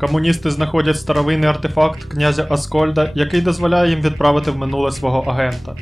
Комуністи знаходять старовинний артефакт князя Аскольда, який дозволяє їм відправити в минуле свого агента.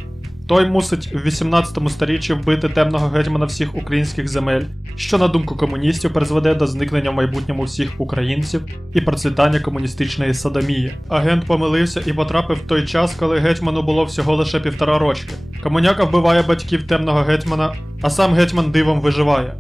Той мусить в 18 сторіччі вбити темного гетьмана всіх українських земель, що, на думку комуністів, призведе до зникнення в майбутньому всіх українців і процвітання комуністичної садомії. Агент помилився і потрапив в той час, коли гетьману було всього лише півтора рочки. Комуняка вбиває батьків темного гетьмана, а сам гетьман дивом виживає.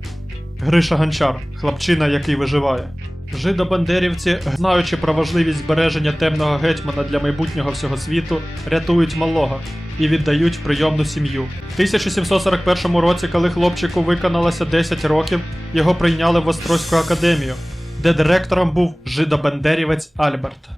Гриша Гончар, хлопчина, який виживає. Жидобандерівці, знаючи про важливість збереження темного гетьмана для майбутнього всього світу, рятують малого і віддають прийомну сім'ю. В 1741 році, коли хлопчику виконалося 10 років, його прийняли в Острозьку академію, де директором був жидобандерівець Альберт.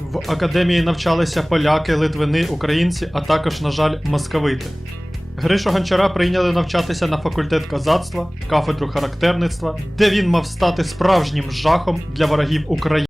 В академії навчалися поляки, литвини, українці, а також, на жаль, московити. Гришу Гончара прийняли навчатися на факультет козацтва, кафедру характерництва, де він мав стати справжнім жахом для ворогів України.